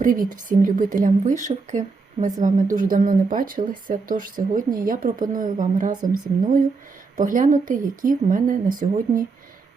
Привіт всім любителям вишивки! Ми з вами дуже давно не бачилися, тож сьогодні я пропоную вам разом зі мною поглянути, які в мене на сьогодні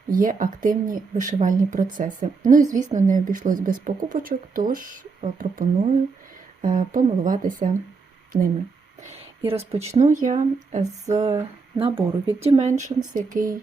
є активні вишивальні процеси. Ну і, звісно, не обійшлось без покупочок, тож е, пропоную е, помилуватися ними. І розпочну я з набору від Dimensions, який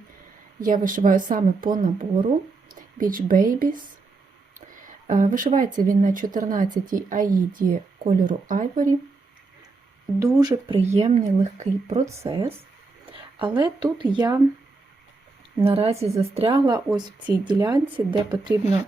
я вишиваю саме по набору Beach Babies. Е, Вишивається він на 14-й аїді кольору Ivory. Дуже приємний легкий процес. Але тут я наразі застрягла ось в цій ділянці, де потрібно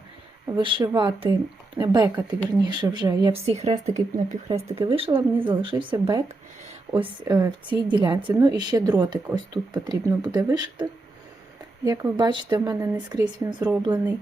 вишивати, бекати, вірніше, вже. Я всі хрестики напівхрестики вишила, мені залишився бек ось е, в цій ділянці. Ну і ще дротик ось тут потрібно буде вишити. Як ви бачите, в мене не скрізь він зроблений.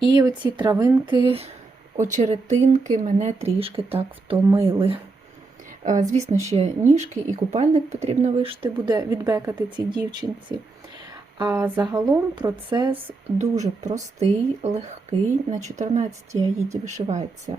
І оці травинки, очеретинки мене трішки так втомили. Е, Звісно, ще ніжки і купальник потрібно вишити, буде відбекати цій дівчинці. А загалом процес дуже простий, легкий. На 14-й аїді вишивається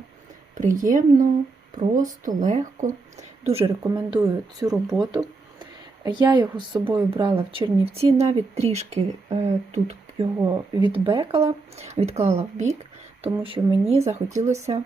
приємно, просто, легко. Дуже рекомендую цю роботу. Я його з собою брала в Чернівці, навіть трішки е, тут його відбекала, відклала в бік, тому що мені захотілося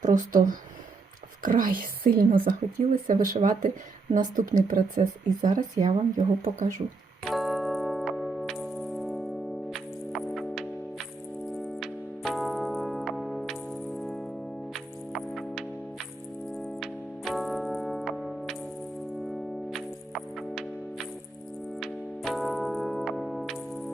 просто вкрай сильно захотілося вишивати наступний процес. І зараз я вам його покажу.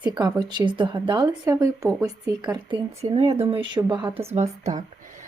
Цікаво, чи здогадалися ви по ось цій картинці. Ну, я думаю, що багато з вас так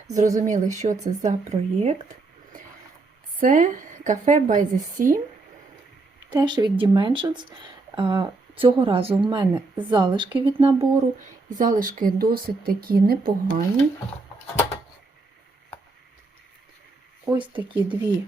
зрозуміли, що це за проєкт. Це кафе by the Sea, теж від Dimensions. Цього разу в мене залишки від набору, і залишки досить такі непогані. Ось такі дві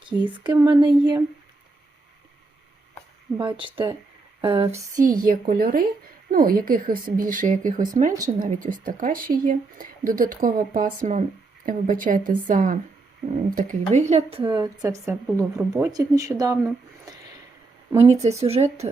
кіски в мене є. Бачите, всі є кольори, ну, якихось більше, якихось менше, навіть ось така ще є. Додаткова пасма, вибачайте, за такий вигляд. Це все було в роботі нещодавно. Мені цей сюжет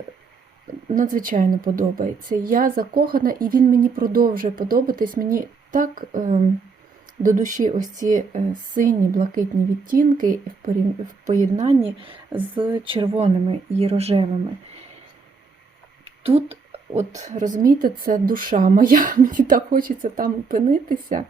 надзвичайно подобається. Я закохана, і він мені продовжує подобатись. Мені так е, до душі ось ці сині, блакитні відтінки в поєднанні з червоними і рожевими. Тут, от розумієте, це душа моя, мені так хочеться там опинитися.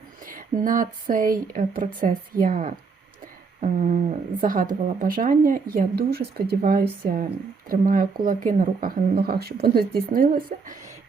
На цей процес я е, загадувала бажання. Я дуже сподіваюся, тримаю кулаки на руках і на ногах, щоб воно здійснилося.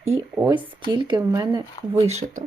І ось скільки в мене вишито.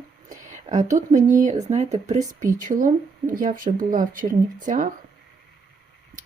Тут мені, знаєте, приспічило, я вже була в Чернівцях.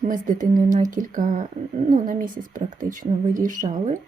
Ми з дитиною на кілька, ну, на місяць практично виїжджали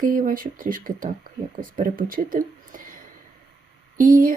Києва, щоб трішки так якось перепочити. І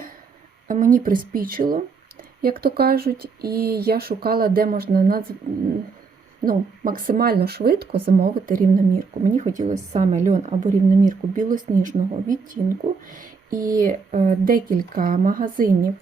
мені приспічило, як то кажуть, і я шукала, де можна надз... ну, максимально швидко замовити рівномірку. Мені хотілося саме льон або рівномірку білосніжного відтінку. І декілька магазинів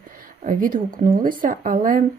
відгукнулися, але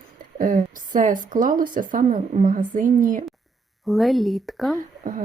все склалося саме в магазині Лелітка.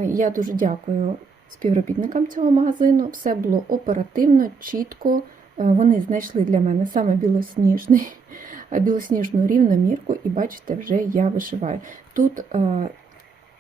Я дуже дякую співробітникам цього магазину. Все було оперативно, чітко. Вони знайшли для мене саме білосніжний, білосніжну рівномірку, і бачите, вже я вишиваю. Тут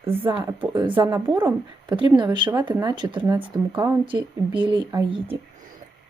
за, за набором потрібно вишивати на 14 му каунті білій аїді.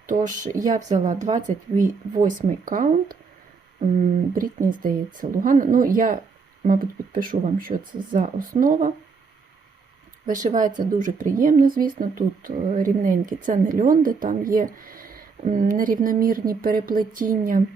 Тож, я взяла 28 каунт, Брітні, здається, Лугана. Ну, я, мабуть, підпишу вам, що це за основа. Вишивається дуже приємно, звісно, тут рівненькі це не льонди, там є нерівномірні переплетіння.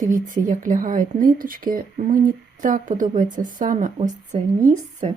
Дивіться, як лягають ниточки. Мені так подобається саме ось це місце.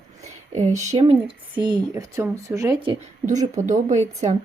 Е, Ще мені в, цій, в цьому сюжеті дуже подобається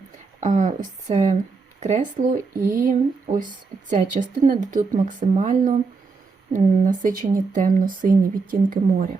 ось це кресло і ось ця частина, де тут максимально насичені темно-сині відтінки моря.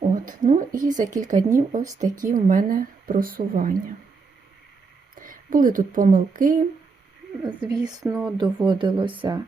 От, ну і за кілька днів ось такі в мене просування. Були тут помилки, звісно, доводилося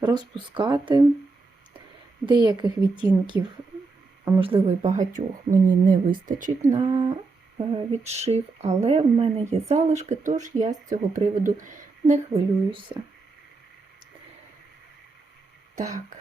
розпускати. Деяких відтінків, а можливо і багатьох, мені не вистачить на е, відшив, але в мене є залишки, тож я з цього приводу не хвилююся. Так,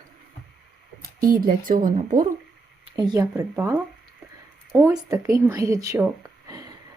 і для цього набору я придбала ось такий маячок.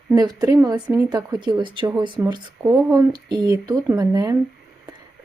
Не втрималась, мені так хотілося чогось морського, і тут мене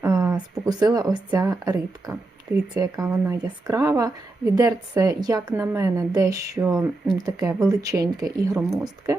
а, спокусила ось ця рибка. Дивіться, яка вона яскрава. Відерце, як на мене, дещо таке величеньке і громоздке.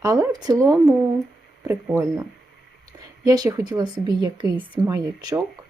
Але в цілому прикольно. Я ще хотіла собі якийсь маячок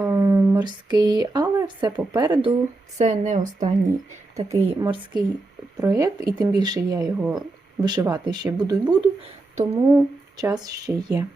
морський, але все попереду. Це не останній такий морський проєкт, і тим більше я його вишивати ще буду і буду, тому час ще є.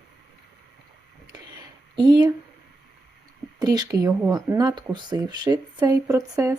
І трішки його надкусивши цей процес,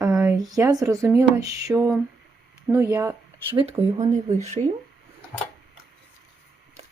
е, я зрозуміла, що ну, я швидко його не вишию,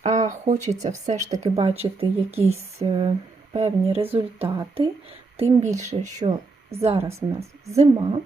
а хочеться все ж таки бачити якісь е, певні результати, тим більше, що зараз у нас зима.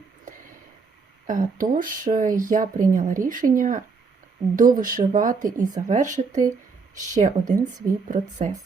Е, Тож я прийняла рішення довишивати і завершити ще один свій процес.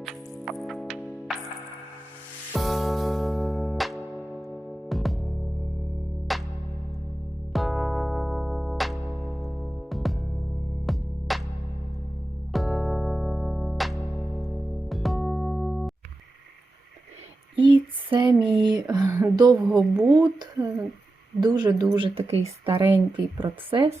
Це мій е, довгобуд, е, дуже-дуже такий старенький процес.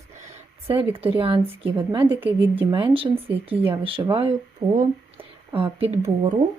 Це вікторіанські ведмедики від Dimensions, які я вишиваю по підбору.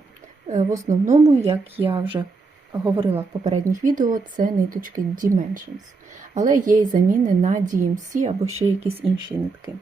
Е, В основному, як я вже говорила в попередніх відео, це ниточки Dimensions. Але є й заміни на DMC або ще якісь інші нитки.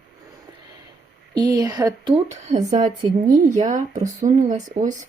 І тут за ці дні я просунулась ось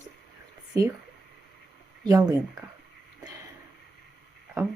в цих ялинках.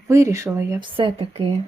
Вирішила я все-таки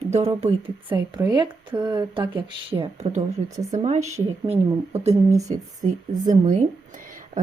доробити цей проєкт, е, так як ще продовжується зима, ще як мінімум один місяць зими.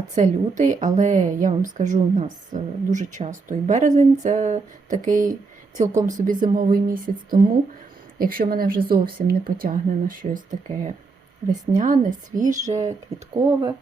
Це лютий, але я вам скажу, у нас е, дуже часто і березень це такий цілком собі зимовий місяць. Тому, якщо мене вже зовсім не потягне на щось таке весняне, свіже, квіткове,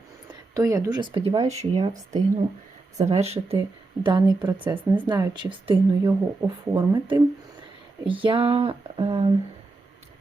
то я дуже сподіваюся, що я встигну завершити даний процес. Не знаю, чи встигну його оформити. Я е,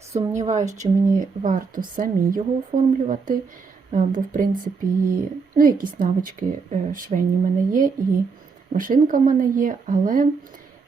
сумніваюся, що мені варто самі його оформлювати, е, бо, в принципі, ну, якісь навички е, швейні в мене є, і машинка в мене є, але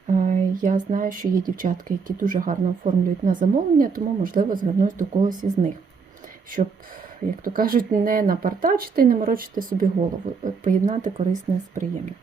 е, я знаю, що є дівчатки, які дуже гарно оформлюють на замовлення, тому, можливо, звернусь до когось із них, щоб як то кажуть, не напартачити, не морочити собі голову, поєднати корисне з приємним.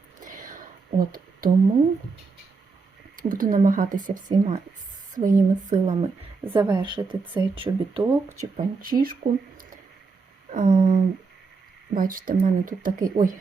От Тому буду намагатися всіма своїми силами завершити цей чобіток чи панчішку. Бачите, в мене тут такий ой,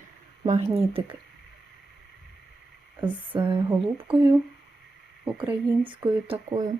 магнітик з голубкою українською такою.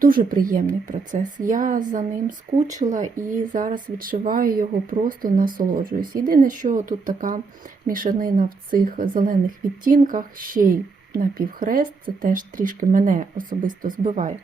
Дуже приємний процес. Я за ним скучила і зараз відшиваю його, просто насолоджуюсь. Єдине, що тут така мішанина в цих зелених відтінках, ще й напівхрест, це теж трішки мене особисто збиває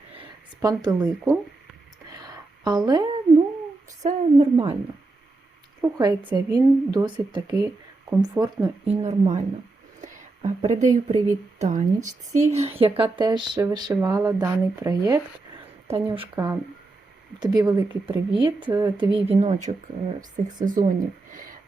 з пантелику. Але, ну, все нормально. Рухається він досить таки комфортно і нормально. Передаю привіт Танічці, яка теж вишивала даний проєкт. Танюшка тобі великий привіт. Е, Твій віночок е, всіх сезонів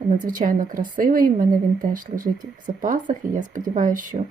надзвичайно красивий. У мене він теж лежить в запасах, і я сподіваюся, що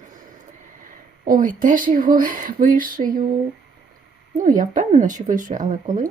ой, теж його вишию. Ну, я впевнена, що вишию, але коли.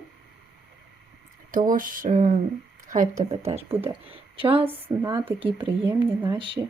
Тож, е, хай в тебе теж буде час на такі приємні наші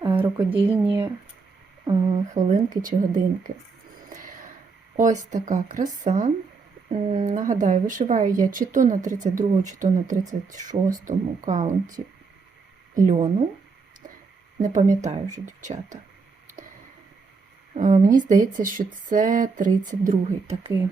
рукодільні е, хвилинки чи годинки. Ось така краса. Нагадаю, вишиваю я чи то на 32, чи то на 36 каунті льону. Не пам'ятаю вже, дівчата. Е, Мені здається, що це 32-й такий.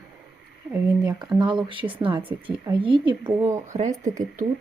Він як аналог 16-й аїді, бо хрестики тут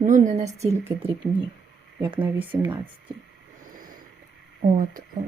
ну, не настільки дрібні, як на 18-й. От. е,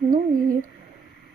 Ну і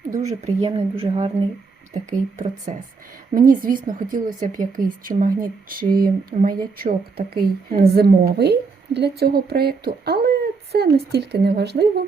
дуже приємний, дуже гарний такий процес. Мені, звісно, хотілося б якийсь чи магніт, чи маячок такий зимовий для цього проєкту, але це настільки не важливо.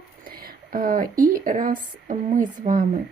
Е, І раз ми з вами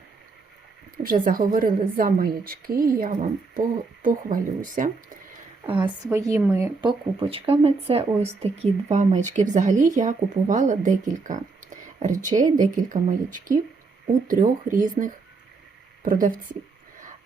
вже заговорили за маячки, я вам похвалюся своїми покупочками. Це ось такі два маячки. Взагалі я купувала декілька речей, декілька маячків у трьох різних продавців.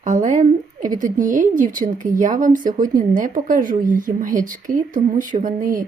Але від однієї дівчинки я вам сьогодні не покажу її маячки, тому що вони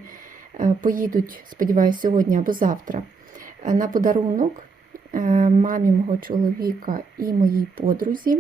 е, поїдуть, сподіваюся, сьогодні або завтра е, на подарунок е, мамі мого чоловіка і моїй подрузі.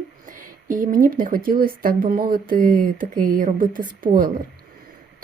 І мені б не хотілося, так би мовити, такий робити спойлер.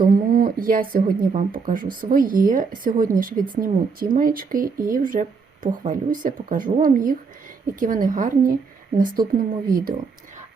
Тому я сьогодні вам покажу своє. Сьогодні ж відзніму ті маячки і вже похвалюся, покажу вам їх, які вони гарні в наступному відео.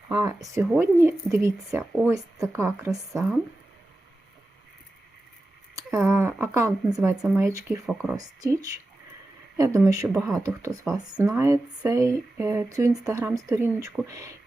А сьогодні, дивіться, ось така краса. Е, Аккаунт називається Маячки for Stitch. Я думаю, що багато хто з вас знає цей, е, цю інстаграм-сторіночку.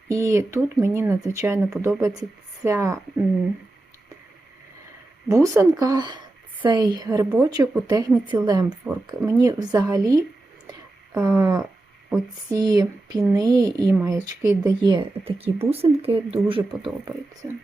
І тут мені надзвичайно подобається ця бусинка, цей грибочок у техніці лемфорк. Мені взагалі е, оці піни і маячки дає такі бусинки, дуже подобаються.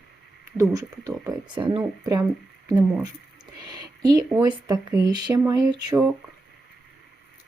Дуже подобаються. Ну, прям не можу. І ось такий ще маячок.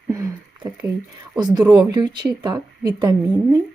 Такий оздоровлюючий, так, вітамінний.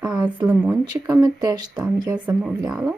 А з лимончиками теж там я замовляла.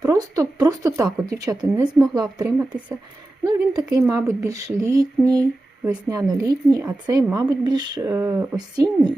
Просто просто так, от, дівчата, не змогла втриматися. Ну, він такий, мабуть, більш літній, весняно-літній, а цей, мабуть, більш е, осінній.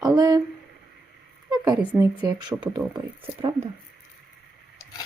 Але яка різниця, якщо подобається, правда?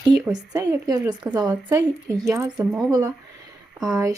І ось цей, як я вже сказала, цей я замовила. Е,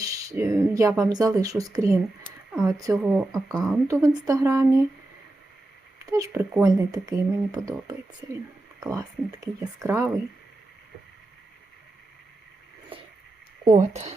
Я вам залишу скрін цього аккаунту в інстаграмі. Теж прикольний такий, мені подобається він. Класний, такий яскравий. От.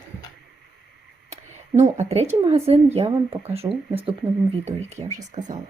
Ну, а третій магазин я вам покажу в наступному відео, як я вже сказала.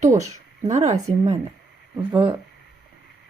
Тож, наразі в мене в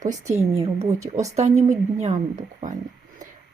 постійній роботі, останніми днями буквально,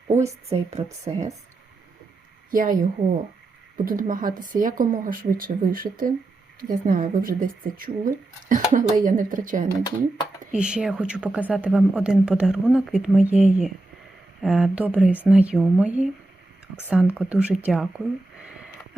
ось цей процес. Я його буду намагатися якомога швидше вишити. Я знаю, ви вже десь це чули, але я не втрачаю надії. І ще я хочу показати вам один подарунок від моєї е, доброї знайомої. Оксанко, дуже дякую.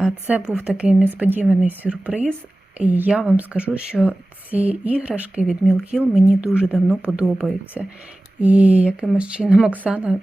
Е, Це був такий несподіваний сюрприз. І я вам скажу, що ці іграшки від Мілхіл мені дуже давно подобаються. І якимось чином Оксана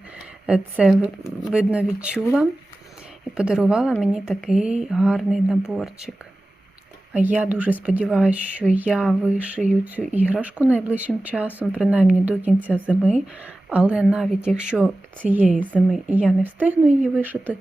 е, це видно відчула і подарувала мені такий гарний наборчик. Я дуже сподіваюся, що я вишию цю іграшку найближчим часом, принаймні до кінця зими. Але навіть якщо цієї зими я не встигну її вишити,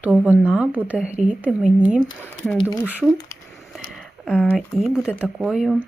то вона буде гріти мені душу е, і буде такою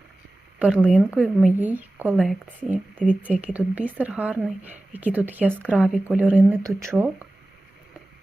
перлинкою в моїй колекції. Дивіться, який тут бісер гарний, які тут яскраві кольори ниточок.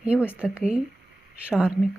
І ось такий шармік.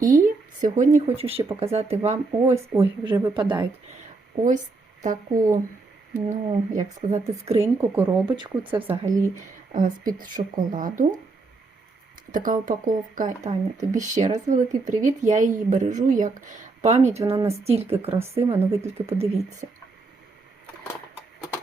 І сьогодні хочу ще показати вам ось, ой, вже випадають, ось таку, ну, як сказати, скриньку, коробочку. Це взагалі е, з-під шоколаду. Така упаковка. Таня, тобі ще раз великий привіт. Я її бережу як пам'ять, вона настільки красива, ну ви тільки подивіться.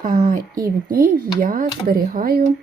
А, І в ній я зберігаю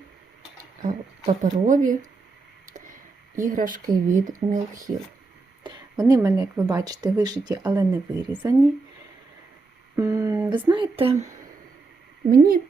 паперові іграшки від Мілхіл. Вони в мене, як ви бачите, вишиті, але не вирізані. Ви знаєте, мені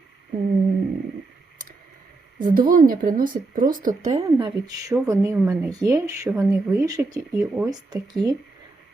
задоволення приносить просто те, навіть що вони в мене є, що вони вишиті, і ось такі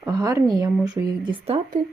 гарні, я можу їх дістати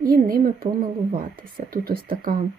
і ними помилуватися. Тут ось така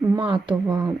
матова,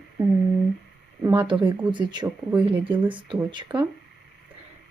матовий гудзичок у вигляді листочка.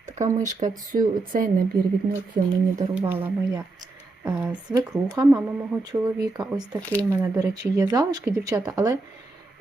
Така мишка, цю, цей набір від Milkfield мені дарувала моя е, свекруха, мама мого чоловіка. Ось такий у мене, до речі, є залишки, дівчата, але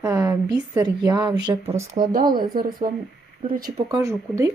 е, бісер я вже порозкладала. Зараз вам, до речі, покажу куди.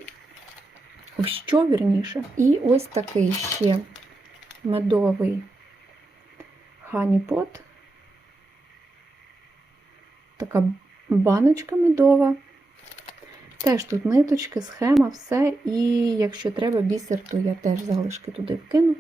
В що вірніше. І ось такий ще медовий ханіпот. Така баночка медова. Теж тут ниточки, схема, все. І якщо треба бісер, то я теж залишки туди вкину.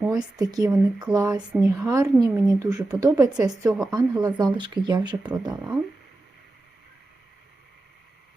Ось такі вони класні, гарні, мені дуже подобається. З цього ангела залишки я вже продала.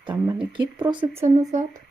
Там в мене кіт проситься назад.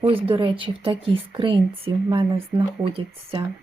Ось, до речі, в такій скринці в мене знаходяться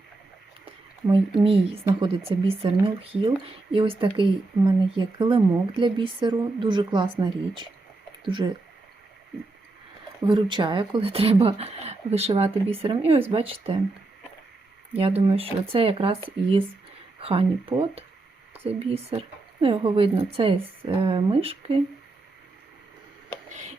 мій, знаходиться бісер Мілхіл. І ось такий у мене є килимок для бісеру. Дуже класна річ. Дуже виручає, коли треба вишивати бісером. І ось бачите, я думаю, що це якраз із Pot, це бісер. Ну, його видно, це з е, мишки.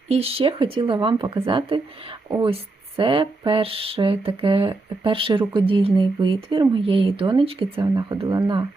І ще хотіла вам показати ось це перше, таке, перший рукодільний витвір моєї донечки. Це вона ходила на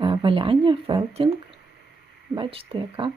е, валяння, фелтінг. Бачите, яка,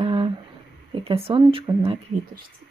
е, яке сонечко на квіточці.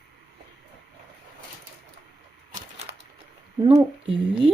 Ну і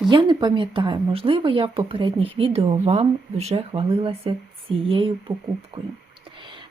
я не пам'ятаю, можливо, я в попередніх відео вам вже хвалилася цією покупкою.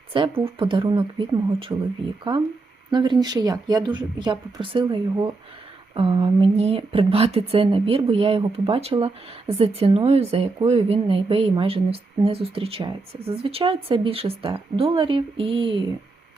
Це був подарунок від мого чоловіка. Ну, вірніше, як, я дуже я попросила його а, мені придбати цей набір, бо я його побачила за ціною, за якою він на eBay майже не, не зустрічається. Зазвичай це більше 100 доларів і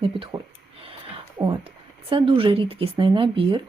не підходить. От. Це дуже рідкісний набір.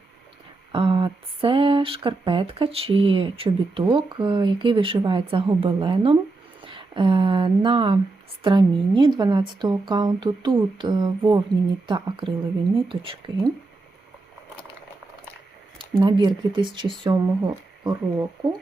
Це шкарпетка чи чобіток, е, який вишивається гобеленом е, на страміні 12 каунту. Тут е, вовняні та акрилові ниточки. Набір 2007 року.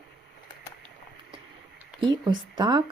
І ось так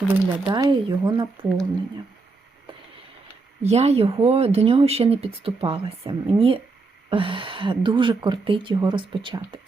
виглядає його наповнення. Я його, до нього ще не підступалася. Мені дуже кортить його розпочати.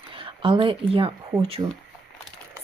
Але я хочу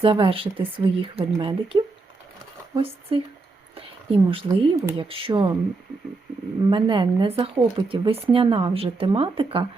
завершити своїх ведмедиків, ось цих. І, можливо, якщо мене не захопить весняна вже тематика,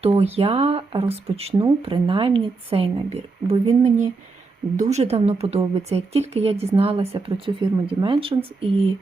то я розпочну принаймні цей набір, бо він мені дуже давно подобається. Як тільки я дізналася про цю фірму Dimensions і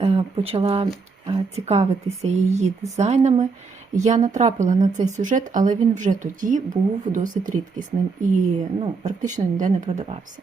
е, почала е, цікавитися її дизайнами, я натрапила на цей сюжет, але він вже тоді був досить рідкісним і ну, практично ніде не продавався.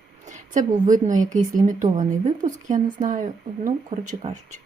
Це був видно якийсь лімітований випуск, я не знаю, ну, коротше кажучи.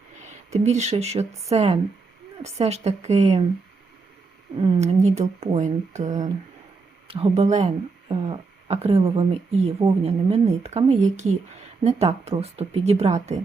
Тим більше, що це все ж таки Needle Point е, гобелен е, акриловими і вовняними нитками, які не так просто підібрати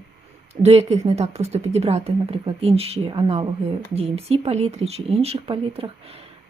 до яких не так просто підібрати, наприклад, інші аналоги в DMC палітрі чи інших палітрах.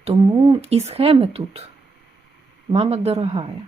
Тому і схеми тут, мама дорогая.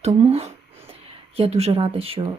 Тому я дуже рада, що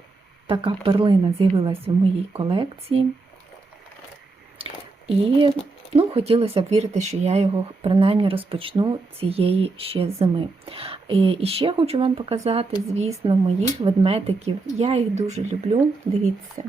така перлина з'явилася в моїй колекції. І ну, хотілося б вірити, що я його принаймні розпочну цієї ще зими. І, і ще хочу вам показати, звісно, моїх ведмедиків. Я їх дуже люблю. Дивіться.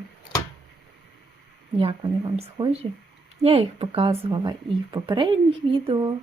Як вони вам схожі? Я їх показувала і в попередніх відео,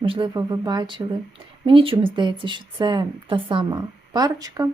можливо, ви бачили. Мені чомусь здається, що це та сама парочка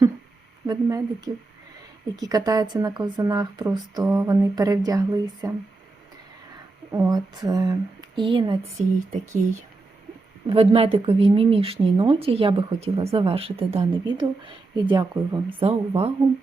ведмедиків, які катаються на ковзанах, просто вони перевдяглися. От, е, І на цій такій ведмедиковій мімішній ноті я би хотіла завершити дане відео. І дякую вам за увагу.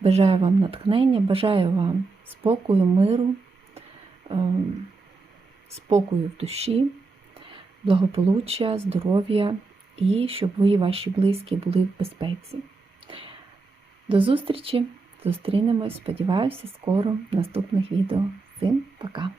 Бажаю вам натхнення, бажаю вам спокою, миру, ем, спокою в душі, благополуччя, здоров'я і щоб ви і ваші близькі були в безпеці. До зустрічі! Зустрінемось, сподіваюся, скоро в наступних відео. Всім пока!